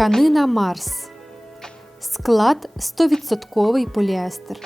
Тканина Марс. Склад 100% поліестер.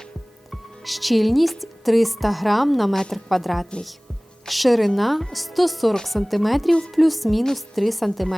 Щільність 300 г на метр квадратний. Ширина 140 см плюс-мінус 3 см.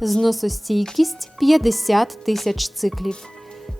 Зносостійкість 50 тисяч циклів.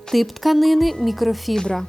Тип тканини мікрофібра.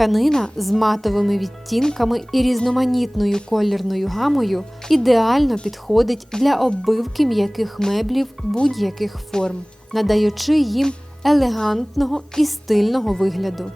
Тканина з матовими відтінками і різноманітною колірною гамою ідеально підходить для оббивки м'яких меблів будь-яких форм, надаючи їм елегантного і стильного вигляду.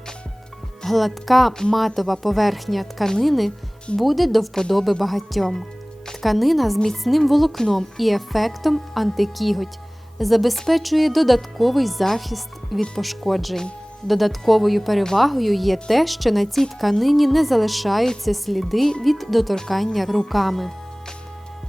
Гладка матова поверхня тканини буде до вподоби багатьом. Тканина з міцним волокном і ефектом антикіготь забезпечує додатковий захист від пошкоджень. Додатковою перевагою є те, що на цій тканині не залишаються сліди від доторкання руками.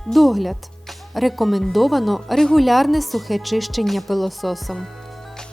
Догляд. Рекомендовано регулярне сухе чищення пилососом.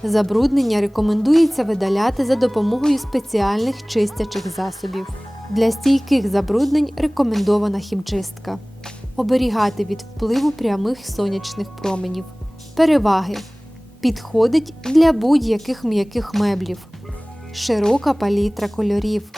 Забруднення рекомендується видаляти за допомогою спеціальних чистячих засобів. Для стійких забруднень рекомендована хімчистка. Оберігати від впливу прямих сонячних променів. Переваги. Підходить для будь-яких м'яких меблів. Широка палітра кольорів.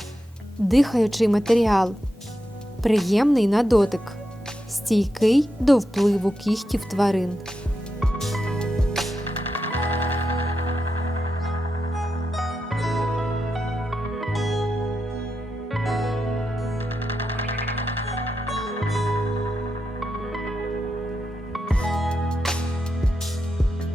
Дихаючий матеріал. Приємний на дотик. Стійкий до впливу кіхтів тварин.